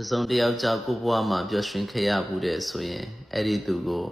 တစုံတစ်ယောက်ကြောင့်ကိုယ့်ဘဝမှာပျော်ရွှင်ခဲ့ရဘူးတဲ့ဆိုရင်အဲ့ဒီသူကို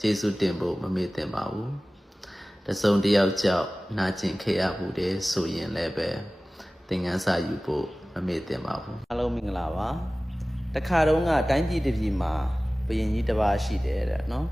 ကျေးဇူးတင်ဖို့မမေ့သင့်ပါဘူးတစုံတစ်ယောက်ကြောင့်နာကျင်ခဲ့ရဘူးတဲ့ဆိုရင်လည်းပဲသင်ခန်းစာယူဖို့မမေ့သင့်ပါဘူးအားလုံးမင်္ဂလာပါတခါတုန်းကတိုင်းပြည်တစ်ပြည်မှာဘယင်ကြီးတစ်ပါးရှိတယ်တဲ့နော်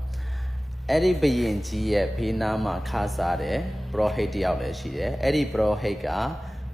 အဲ့ဒီဘယင်ကြီးရဲ့ဘေးနားမှာခါစားတယ်ပရောဟိတ်တယောက်လည်းရှိတယ်အဲ့ဒီပရောဟိတ်က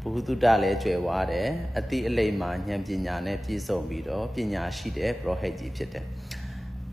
ဘုဟုတုတလည်းကျွယ်ဝါတယ်အတိအလိမ္မာဉာဏ်ပညာနဲ့ပြည့်စုံပြီးတော့ပညာရှိတဲ့ပရောဟိတ်ကြီးဖြစ်တယ်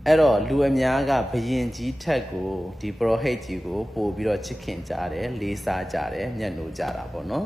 အဲ့တော့လူအများကဘယင်ကြီးထက်ကိုဒီပရောဟိတ်ကြီးကိုပို့ပြီးတော့ချစ်ခင်ကြတယ်လေးစားကြတယ်မျက်နှိုးကြတာပေါ့နော်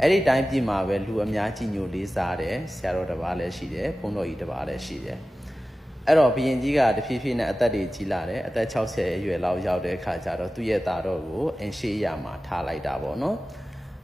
အဲ့ဒီတိုင်းပြည်မှာပဲလူအများကြီးညိုလေးစားတယ်ဆရာတော်တစ်ပါးလည်းရှိတယ်ဘုန်းတော်ကြီးတစ်ပါးလည်းရှိတယ်အဲ့တော့ဘယင်ကြီးကတဖြည်းဖြည်းနဲ့အသက်တွေကြီးလာတယ်အသက်60အရွယ်လောက်ရောက်တဲ့အခါကျတော့သူ့ရဲ့သားတော်ကိုအင်ရှိရမှာထားလိုက်တာပေါ့နော်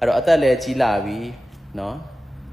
အဲ့တော့အသက်လည်းကြီးလာပြီနော်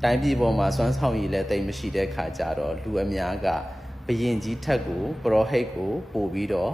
တိုင်းပြည်ပေါ်မှာစွမ်းဆောင်ရည်လည်းတိတ်မရှိတဲ့ခါကျတော့လူအများကဘယင်ကြီးထက်ကိုပရောဟိတ်ကိုပို့ပြီးတော့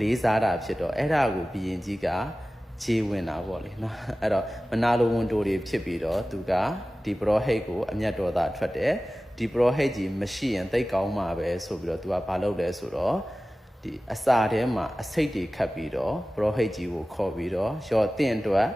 လေးစားတာဖြစ်တော့အဲ့ဒါကိုဘယင်ကြီးကခြေဝင်တာပေါ့လေနော်အဲ့တော့မနာလိုဝန်တိုတွေဖြစ်ပြီးတော့သူကဒီပရောဟိတ်ကိုအမျက်တော်သားထွက်တယ်ဒီပရောဟိတ်ကြီးမရှိရင်တိတ်ကောင်းမှာပဲဆိုပြီးတော့သူကဘာလုပ်လဲဆိုတော့ဒီအစာထဲမှာအစိတ်တွေခတ်ပြီးတော့ပရောဟိတ်ကြီးကိုခေါ်ပြီးတော့ရော့တင့်အတွက်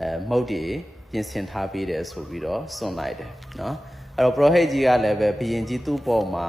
အဲမုတ်တွေပြင်ဆင်ထားပေးတယ်ဆိုပြီးတော့စွန့်လိုက်တယ်နော်အဲ့တော့ပရောဟိတ်ကြီးကလည်းပဲဘယင်ကြီးသူ့ပေါ်မှာ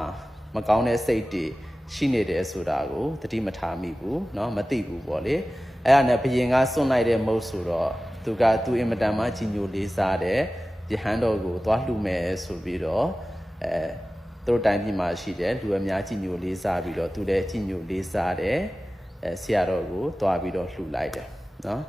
မကောင်းတဲ့စိတ်တွေရှိနေတယ်ဆိုတာကိုသတိမထားမိဘူးเนาะမသိဘူးပေါ့လေအဲ့ဒါနဲ့ဘယင်ကစွန့်လိုက်တဲ့မုတ်ဆိုတော့သူကသူအင်မတန်မှကြီးညိုလေးစားတယ်ယဟန်တော်ကိုသွားလှူမယ်ဆိုပြီးတော့အဲသူတို့တိုင်းပြည်မှာရှိတယ်လူအများကြီးညိုလေးစားပြီးတော့သူလည်းကြီးညိုလေးစားတယ်အဲဆရာတော်ကိုသွားပြီးတော့လှူလိုက်တယ်เนาะ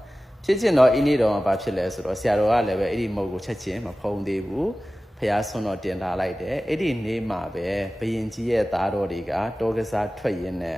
ဖြစ်ချင်တော့အင်းနေတော်ကဘာဖြစ်လဲဆိုတော့ဆရာတော်ကလည်းပဲအဲ့ဒီမုတ်ကိုချက်ချင်းမဖုံးသေးဘူးဖះဆွန်းတော်တင်ထားလိုက်တယ်အဲ့ဒီနေ့မှာပဲဘယင်ကြီးရဲ့သားတော်တွေကတောကစားထွက်ရင်းနဲ့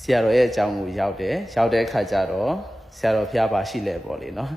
ဆရာတော်ရဲ့အကြောင်းကိုရောက်တယ်ရောက်တဲ့အခါကျတော့ဆရာတော်ဖះပါရှိလဲပေါ့လေနော်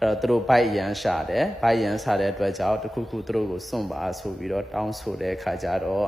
အဲ့တော့သူတို့ဘိုက်ရန်ရှာတယ်ဘိုက်ရန်ရှာတဲ့အတွက်ကြောင့်တခုခုသူတို့ကိုစွန့်ပါဆိုပြီးတော့တောင်းဆိုတဲ့အခါကျတော့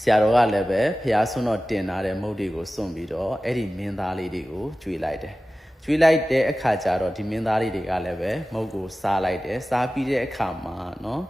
ဆရာတော်ကလည်းပဲဖះဆွန်းတော်တင်ထားတဲ့မုတ်တွေကိုစွန့်ပြီးတော့အဲ့ဒီမင်းသားလေးတွေကိုကျွေးလိုက်တယ် ကျွေးလိုက်တဲ့အခါကျတော့ဒီမင်းသားလေးတွေကလည်းပဲမုတ်ကိုစားလိုက်တယ်စားပြီးတဲ့အခါမှာနော်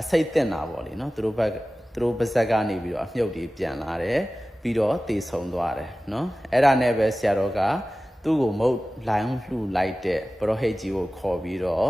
အစိတ်တင်တာပေါ့လေနော်သူတို့ဘက်သူတို့ပါဇက်ကနေပြီးတော့အမြုပ်တွေပြန်လာတယ်ပြီးတော့တည်ဆုံသွားတယ်နော်အဲ့ဒါနဲ့ပဲဆရာတော်ကသူ့ကိုမုတ်လိုင်းလှူလိုက်တဲ့ပရောဟိတ်ကြီးကိုခေါ်ပြီးတော့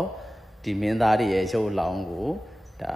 ဒီမင်းသားတွေရဲ့ရုပ်လောင်းကိုဒါ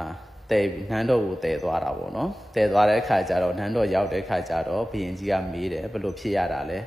တဲနန်းတော်ကိုတဲသွားတာပေါ့နော်တဲသွားတဲ့အခါကျတော့နန်းတော်ရောက်တဲ့အခါကျတော့ဘုရင်ကြီးကမေးတယ်ဘယ်လိုဖြစ်ရတာလဲ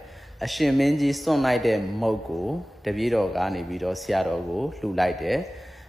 အရှင်မင်းကြီးစွန့်လိုက်တဲ့မုတ်ကိုတပည့်တော်ကနေပြီးတော့ဆရာတော်ကိုလှူလိုက်တယ်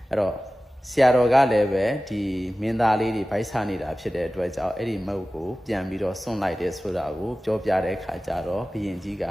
အဲ့တော့ဆရာတော်ကလည်းပဲဒီမင်းသားလေးတွေဗိုက်ဆနေတာဖြစ်တဲ့အတွက်ကြောင့်အဲ့ဒီမုတ်ကိုပြန်ပြီးတော့စွန့်လိုက်တယ်ဆိုတာကိုပြောပြတဲ့အခါကျတော့ဘုရင်ကြီးက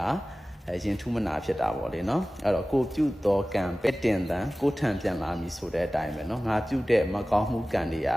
အဲရင်ထူးမနာဖြစ်တာပေါ့လေနော်အဲ့တော့ကိုပြုတ်တော်ကံပဲ့တင်တန်ကိုထံပြန်လာမည်ဆိုတဲ့အတိုင်းပဲနော်ငါပြုတ်တဲ့မကောင်းမှုကံတွေက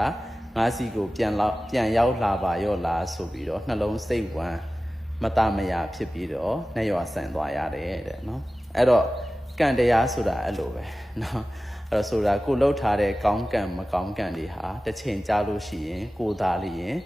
ငါစီကိုပြန်လောက်ပြန်ရောက်လာပါရော့လားဆိုပြီးတော့နှလုံးစိတ်ဝမ်း မတမယာဖြစ်ပြီးတော့နှက်ရွာဆန်သွားရတယ်တဲ့နော်အဲ့တော့ကံတရားဆိုတာအဲ့လိုပဲနော်အဲ့တော့ဆိုတာကိုလှုပ်ထားတဲ့ကောင်းကံမကောင်းကံတွေဟာတစ်ချိန်ကြာလို့ရှိရင်ကိုယ်သားလေးရင်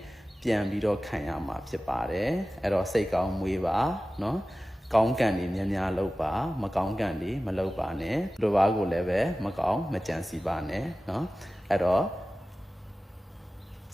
ပြန်ပြီးတော့ခံရမှာဖြစ်ပါတယ်အဲ့တော့စိတ်ကောင်းမွေးပါနော်ကောင်းကံတွေများများလုပ်ပါမကောင်းကံတွေမလုပ်ပါနဲ့တို့ဘာကိုလည်းပဲမကောင်းမကြံစီပါနဲ့เนาะအဲ့တော့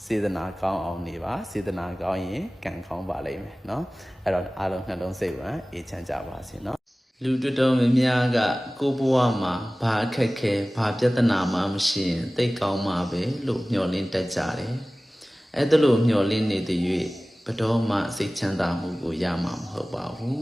စေတနာကောင်းအောင်နေပါစေတနာကောင်းရင်ကံကောင်းပါလိမ့်မယ်เนาะအဲ့တော့အားလုံးနှလုံးစိတ်ဝမ်းအေးချမ်းကြပါစေเนาะ လူတော်တော်များများကကိုယ့်ဘဝမှာဘာအခက်ခဲဘာပြဿနာမှမရှိရင်သိတ်ကောင်းမှာပဲလို့မျှော်လင့်တတ်ကြတယ်။အဲ့ဒါလို့မျှော်လင့်နေတဲ့၍ဘတော်မှစိတ်ချမ်းသာမှုကိုရမှာမဟုတ်ပါဘူး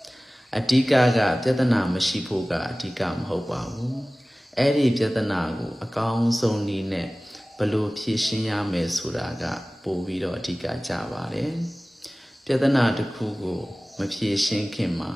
။အဓိကကပြဿနာမရှိဖို့ကအဓိကမဟုတ်ပါဘူး။အဲ့ဒီပြဿနာကိုအကောင်းဆုံးနည်းနဲ့ ဘယ်လိုဖြေရှင်းရမယ်ဆိုတာက ပို့ပြီးတော့အဓိကကြပါတယ်။ပြဿနာတစ်ခုကိုမဖြေရှင်းခင်မှာ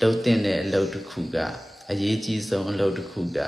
လှုပ်တင်တဲ့အလုပ်တစ်ခုကအရေးကြီးဆုံးအလုပ်တစ်ခုက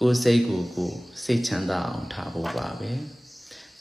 ကိုယ်စိတ်ကိုကိုယ်စိတ်ချမ်းသာအောင်ထားဖို့ပါပဲ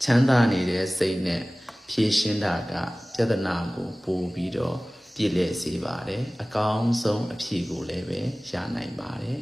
ချမ်းသာနေတဲ့စိတ်နဲ့ဖြေရှင်းတာကပြဿနာကိုပို့ပြီးတော့ပြည့်လည်စေပါတယ်အကောင်းဆုံးအဖြေကိုလည်းပဲရနိုင်ပါတယ်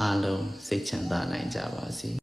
အားလုံးစိတ်ချမ်းသာနိုင်ကြပါစေ